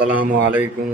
அஸ்லாம் வலைக்கும்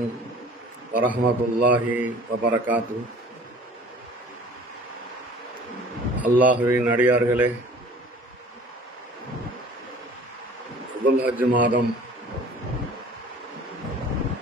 வரஹமத்துல்லாஹி வபரகாத்து அல்லாஹுவின் அடியார்களே அபுல் ஹஜ் மாதம்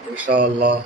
இன்ஷா அல்லாஹ்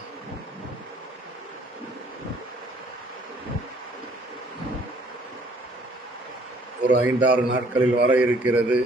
ஒரு ஐந்தாறு நாட்களில் வர இருக்கிறது.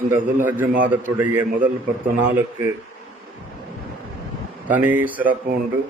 அந்த துல்ஹஜ் மாதத்துடைய முதல் பத்து நாளுக்கு தனி சிறப்பு உண்டு.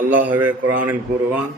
அல்லாஹவே குரானில் கூறுவான்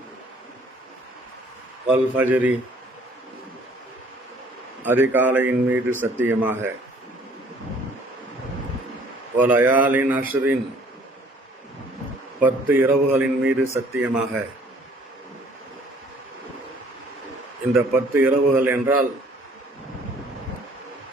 வல் ஃபஜரி அதிகாலையின் மீது சத்தியமாக. வலயாலின் அஷ்ரின் பத்து இரவுகளின் மீது சத்தியமாக. இந்த பத்து இரவுகள் என்றால்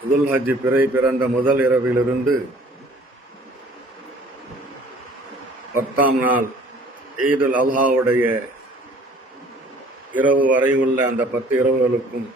துல்ஹஜ் பிறை பிறந்த முதல் இரவிலிருந்து பத்தாம் நாள் ஈதுல் அல்ஹாவுடைய இரவு வரை உள்ள அந்த பத்து இரவுகளுக்கும்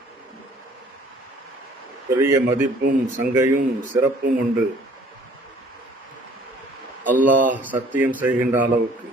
பெரிய மதிப்பும் சங்கையும் சிறப்பும் உண்டு. அல்லாஹ் சத்தியம் செய்கின்ற அளவுக்கு.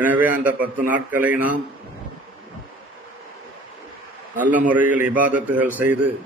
எனவே அந்த பத்து நாட்களை நாம் நல்ல முறையில் இபாதத்துகள் செய்து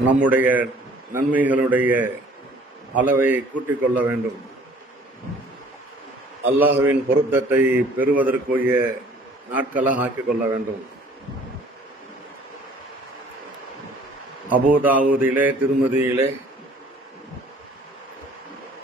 நம்முடைய நன்மைகளுடைய அளவை கூட்டிக் கொள்ள வேண்டும். அல்லாஹுவின் பொருத்தத்தை பெறுவதற்குரிய நாட்களாக ஆக்கிக் கொள்ள வேண்டும். அபுதாவூதிலே திருமதியிலே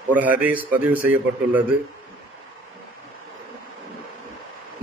ஒரு ஹதீஸ் பதிவு செய்யப்பட்டுள்ளது.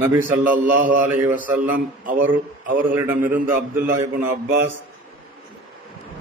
நபி ஸல்லல்லாஹு அலஹி வசல்லம் அவர் அவர்களிடமிருந்து அப்துல்லா இப்னு அப்பாஸ்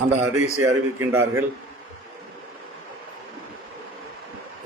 அந்த ஹதீஸை அறிவிக்கின்றார்கள்.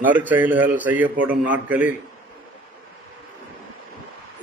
நற்செயல்கள் செய்யப்படும் நாட்களில்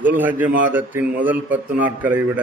துல்ஹஜ் மாதத்தின் முதல் பத்து நாட்களை விட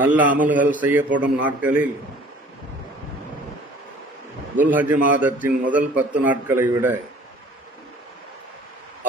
நல்ல அமல்கள் செய்யப்படும் நாட்களில் துல்ஹஜ் மாதத்தின் முதல் பத்து நாட்களை விட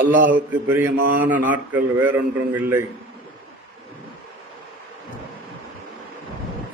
அல்லாஹுக்கு பிரியமான நாட்கள் வேறொன்றும் இல்லை.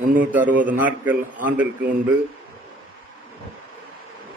முன்னூற்றி அறுபது நாட்கள் ஆண்டிற்கு உண்டு.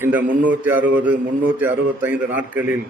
இந்த முன்னூற்றி அறுபது முன்னூற்றி அறுபத்தைந்து நாட்களில்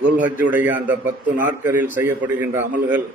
துல்ஹஜ்ஜுடைய அந்த பத்து நாட்களில் செய்யப்படுகின்ற அமல்கள்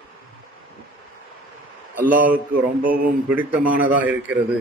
அல்லாவுக்கு ரொம்பவும் பிடித்தமானதாக இருக்கிறது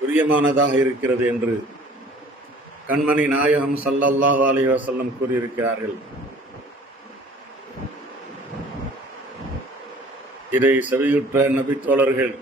பிரியமானதாக இருக்கிறது என்று கண்மணி நாயகம் சல்லல்லாஹு அலி வசல்லம் கூறியிருக்கிறார்கள். இதை செவியுற்ற நபித்தோழர்கள்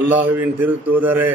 அல்லாஹுவின் திருத்தூதரே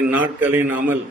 இந்நாட்களின் அமல்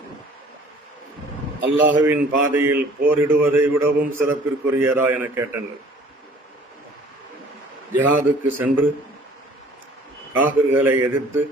அல்லாஹுவின் பாதையில் போரிடுவதை விடவும் சிறப்பிற்குரியதா என கேட்டனர். ஜிஹாதுக்கு சென்று காகர்களை எதிர்த்து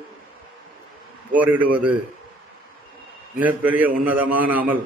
போரிடுவது மிகப்பெரிய உன்னதமான அமல்.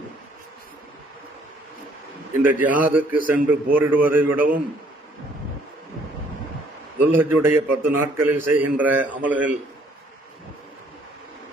இந்த ஜிஹாதுக்கு சென்று போரிடுவதை விடவும் துல்ஹஜுடைய பத்து நாட்களில் செய்கின்ற அமல்கள்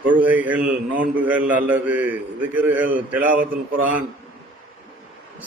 தொழுகைகள் நோன்புகள் அல்லது விக்கிறுகள் திலாவத்துல் குரான்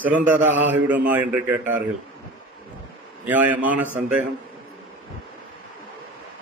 சிறந்ததாக ஆகிவிடுமா என்று கேட்டார்கள். நியாயமான சந்தேகம்.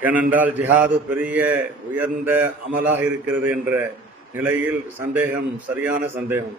ஏனென்றால் ஜிஹாது பெரிய உயர்ந்த அமலாக இருக்கிறது என்ற நிலையில் சந்தேகம் சரியான சந்தேகம்.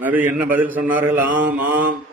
நபி என்ன பதில் சொன்னார்கள்? ஆம் ஆம்.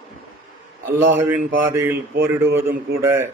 அல்லாஹுவின் பாதையில் போரிடுவதும் கூட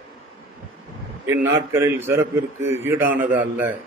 இந்நாட்களில் சிறப்பிற்கு ஈடானது அல்ல.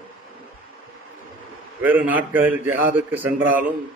வேறு நாட்களில் ஜிஹாதுக்கு சென்றாலும்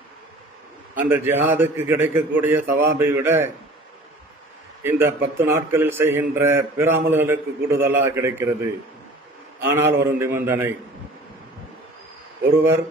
அந்த ஜிஹாதுக்கு கிடைக்கக்கூடிய சவாபை விட இந்த பத்து நாட்களில் செய்கின்ற பிறாமல்களுக்கு கூடுதலாக கிடைக்கிறது. ஆனால் ஒரு நிபந்தனை. ஒருவர்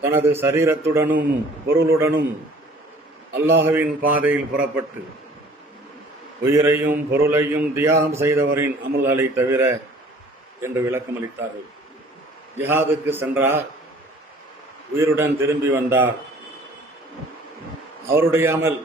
தனது சரீரத்துடனும் பொருளுடனும் அல்லாஹுவின் பாதையில் புறப்பட்டு உயிரையும் பொருளையும் தியாகம் செய்தவரின் அமல்களை தவிர என்று விளக்கமளித்தார்கள். ஜிஹாதுக்கு சென்றார். உயிருடன் திரும்பி வந்தார். அவருடைய அமல்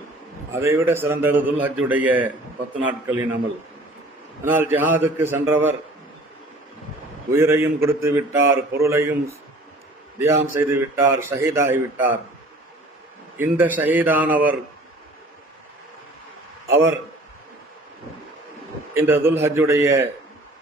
அதைவிட சிறந்தது துல்ஹஜுடைய பத்து நாட்களின் அமல் ஆனால் ஜஹாதுக்கு சென்றவர் உயிரையும் கொடுத்து விட்டார் பொருளையும் தியாம் செய்து விட்டார் ஷஹீதாகிவிட்டார் இந்த ஷஹீதானவர் அவர் இந்த துல்ஹஜுடைய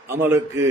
அமலுக்கு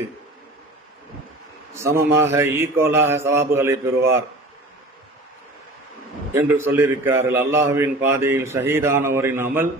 சமமாக ஈக்குவலாக சவாபுகளை பெறுவார். என்று சொல்லியிருக்கிறார்கள். அல்லாஹுவின் பாதையில் ஷஹீதானவரின் அமல்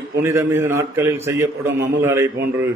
இப்புனிதமிகு நாட்களில் செய்யப்படும் அமல்களை போன்று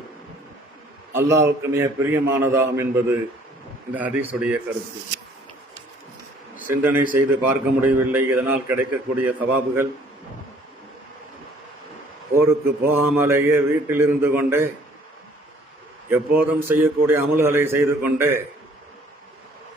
அல்லாஹுக்கு மிக பிரியமானதாகும் என்பது இந்த ஹதீஸுடைய கருத்து. சிந்தனை செய்து பார்க்க முடியவில்லை. இதனால் கிடைக்கக்கூடிய சவாபுகள் போருக்கு போகாமலேயே வீட்டில் இருந்து கொண்டே எப்போதும் செய்யக்கூடிய அமல்களை செய்து கொண்டே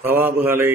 சவாபுகளை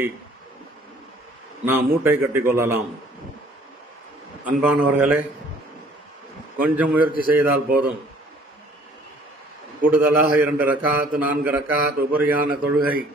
நாம் மூட்டை கட்டிக்கொள்ளலாம் அன்பானவர்களே கொஞ்சம் முயற்சி செய்தால் போதும். கூடுதலாக இரண்டு ரக்காத்து நான்கு ரக்காத் உபரியான தொழுகை.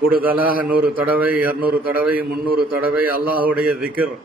கூடுதலாக நூறு தடவை இரநூறு தடவை முன்னூறு தடவை அல்லாஹுடைய திக்ர்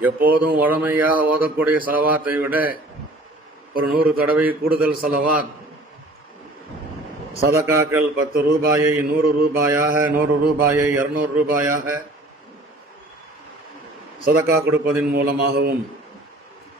எப்போதும் வழமையாக ஓதக்கூடிய செலவாத்தை விட ஒரு நூறு தடவை கூடுதல் செலவாத். சதக்காக்கள் பத்து ரூபாயை நூறு ரூபாயாக நூறு ரூபாயை இருநூறு ரூபாயாக சதக்கா கொடுப்பதன் மூலமாகவும்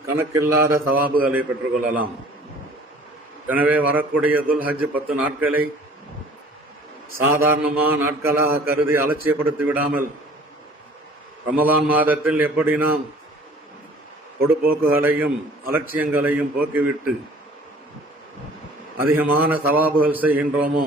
கணக்கில்லாத சவாபுகளை பெற்றுக்கொள்ளலாம். எனவே வரக்கூடிய துல் ஹஜ் பத்து நாட்களை சாதாரணமான நாட்களாக கருதி அலட்சியப்படுத்தி விடாமல் ரமலான் மாதத்தில் எப்படி நாம் பொடுபோக்குகளையும் அலட்சியங்களையும் போக்கிவிட்டு அதிகமான சவாபுகள் செய்கின்றோமோ?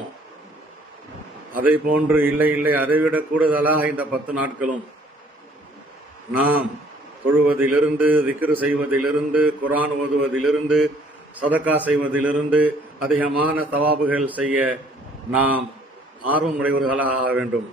அதை போன்று இல்லை இல்லை. அதைவிட கூடுதலாக இந்த பத்து நாட்களும் நாம் தொழுவதிலிருந்து திக்ரு செய்வதிலிருந்து குரான் ஓதுவதிலிருந்து சதக்கா செய்வதிலிருந்து அதிகமான தவாபுகள் செய்ய நாம் ஆர்வம் உடையவர்களாக ஆக வேண்டும்.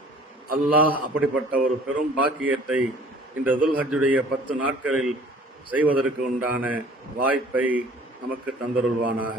அல்லாஹ் அப்படிப்பட்ட ஒரு பெரும் பாக்கியத்தை இந்த துல்ஹஜுடைய பத்து நாட்களில் செய்வதற்கு உண்டான வாய்ப்பை நமக்கு தந்தருள்வானாக.